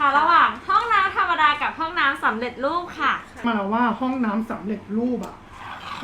ค่ะระหว่างห้องน้ำธรรมดากับห้องน้ำสำเร็จรูปค่ะ มาแล้วว่าห้องน้ำสำเร็จรูปอะ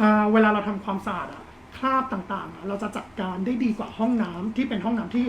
อ่าเวลาเราทำความสะอาดอะคราบต่างๆอะเราจะจัดการได้ดีกว่าห้องน้ำที่เป็นห้องน้ำที่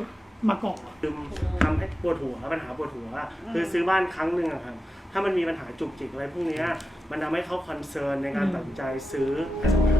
มาก่อนซึมทำให้ปวดหัวปัญหาปวดหัวคือซื้อบ้านครั้งหนึ่งอะครับถ้ามันมีปัญหาจุกจิกอะไรพวกเนี้ยมันทำให้เขาคอนเซิร์นในการอืมตัดสินใจซื้ออสังหา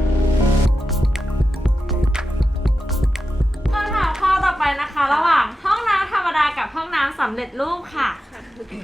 คำถามข้อต่อไปนะคะ ระหว่างห้องน้ำธรรมดากับห้องน้ำสำเร็จรูปค่ะ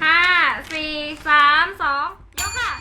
ห้าสี่สามสองยกค่ะ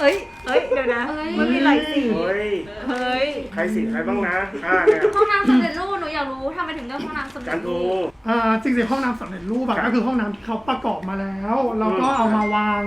เอ้ย เอ้ย เดี๋ยวนะ เอ้ย มันมีหลายสีเฮ้ย เฮ้ย ใครสิใครบ้างนะอ่าเนี่ยห้องน้ำสำเร็จรูปหนูอยากรู้ทำไมถึงเลือกห้องน้ำสำเร็จัจนรูทูปอ่าจริงๆห้องน้ำสำเร็จรูปอะครับ ก็คือห้องน้ำที่เขาประกอบมาแล้วแล้วก็อืมเอามาวาง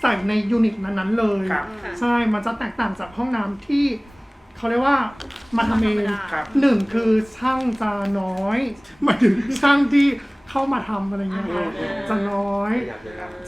ใส่ในยูนิตนั้นๆเลยครับ ใช่มันจะแตกต่างจากห้องน้ำที่เขาเรียกว่ามาทำเองครับ หนึ่งคือช่างจะน้อยหมายถึงช่างที่ เข้ามาทำอะไรเงี้ยค่ะอืมจะน้อย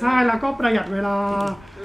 ใช่แล้วก็ประหยัดเวลา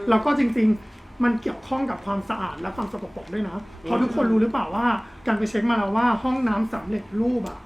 แล้วก็จริง ๆ มันเกี่ยวข้องกับความสะอาดและความสกปรกด้วยนะ เพราะทุกคนรู้หรือเปล่าว่า การไปเช็คมาแล้วว่าห้องน้ำสำเร็จรูปอะ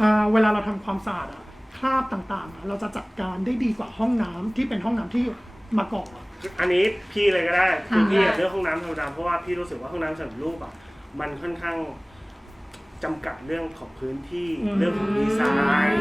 อ่าเวลาเราทำความสะอาดอะคราบต่างๆอะเราจะจัดการได้ดีกว่าห้องน้ำที่เป็นห้องน้ำที่มาก่อนอันนี้พี่เลยก็ได้คือค่ะพี่อะเลือกห้องน้ำธรรมดาเพราะว่าพี่รู้สึกว่าห้องน้ำสำเร็จรูปอะมันค่อนข้าง จำกัดเรื่องของพื้นที่เรื่องของดีไซน์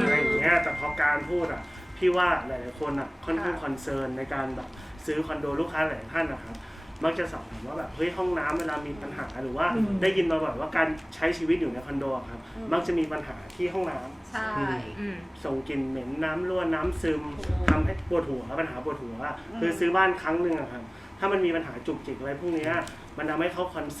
อะไรอย่างเงี้ยแต่พอการพูดอะพี่ว่าหลาย ๆ คนอะค่อนข้างคอนเซิร์นในการแบบซื้อคอนโดลูกค้าหลายท่านนะครับมักจะสอบถามว่าแบบเฮ้ยห้องน้ำเวลามีปัญหาหรือว่าอืมได้ยินมาบ่อยว่าการใช้ชีวิตอยู่ในคอนโดอะครับมักจะมีปัญหาที่ห้องน้ำ ใช่ อืม ส่งกลิ่นเหม็นน้ำรั่วน้ำซึมทำให้ปวดหัวปัญหาปวดหัว คือซื้อบ้านครั้งหนึ่งอะครับ ถ้ามันมีปัญหาจุกจิกอะไรพวกเนี้ยมันทำให้เขาคอนเ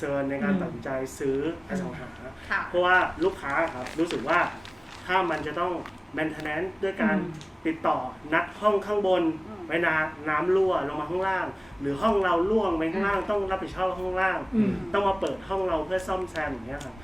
ซิร์นในการอืมตัดสินใจซื้ออสังหา ค่ะ เพราะว่าลูกค้าครับรู้สึกว่าถ้ามันจะต้อง maintenance ด้วยการติดต่อนัดห้องข้างบนอืม ไว้นาน้ำรั่วลงมาข้างล่าง หรือห้องเราล่วงไปข้างล่างต้องรับผิดชอบห้องล่าง อืม ต้องมาเปิดห้องเราเพื่อซ่อมแซมอย่างเงี้ยครับ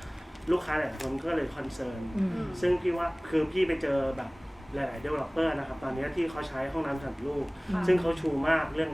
ลูกค้าหลายคนก็เลยคอนเซิร์น อืม ซึ่งพี่ว่าคือพี่ไปเจอแบบหลาย ๆ developer นะครับ ตอนนี้ที่เขาใช้ห้องน้ำสำเร็จรูปค่ะ ซึ่งเขาชูมากเรื่อง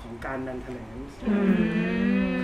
ของการ maintenance อื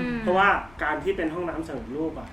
ม เพราะว่าการที่เป็นห้องน้ำสำเร็จรูปอะ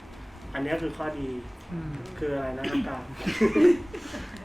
อันนี้คือข้อดีอืมคืออะไรนะน้องการ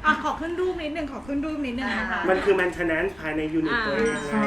อะขอขึ้นรูปนิดนึงขอขึ้นรูปนิดนึงนะคะ มันคือ maintenance ภายในยูนิตตัวเองไงใช่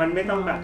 มันไม่ต้องแบบ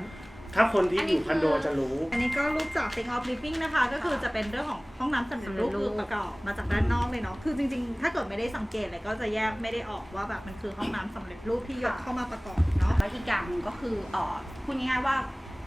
ถ้าคนที่อยู่คอนโดจะรู้ อันนี้ก็รูปจาก Think of Living นะคะ ก็คือจะเป็นเรื่องของห้องน้ำสำเร็จรูปสำเร็จรูปคือประกอบมาจากด้านนอกเลยเนาะ คือจริงๆ ถ้าเกิดไม่ได้สังเกตเลยก็จะแยกไม่ได้ออกว่าแบบมันคือห้องน้ำสำเร็จรูปที่ยกเข้ามาประกอบเนาะ แล้วอีกอย่างหนึ่งก็คือเอ่อพูดง่ายๆว่า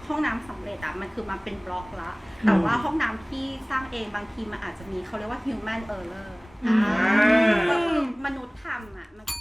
ห้องน้ำสำเร็จอะมันคือมันเป็นบล็อกละ แต่ว่าห้องน้ำที่สร้างเองบางทีมันอาจจะมีเขาเรียกว่า human error อืมอ่า ก็คือมนุษย์ทำอะมันก็ต้องมี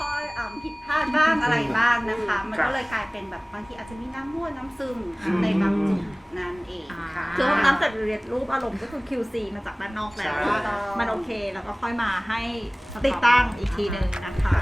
ข้อเอ่อผิดพลาดบ้างอะไรบ้างนะคะ มันครัก็บเลยกลายเป็นแบบบางทีอาจจะมีน้ำมั่วน้ำซึมอืมในบางจุดนั่นเองค่ะคือห้องน้ำสำเร็จรูปอารมณ์ก็คือ QC มาจากด้านนอกแล้วว่าใช่มันโอเคแล้วก็ค่อยมาให้ติดตั้งอีกทีหนึ่งนะคะ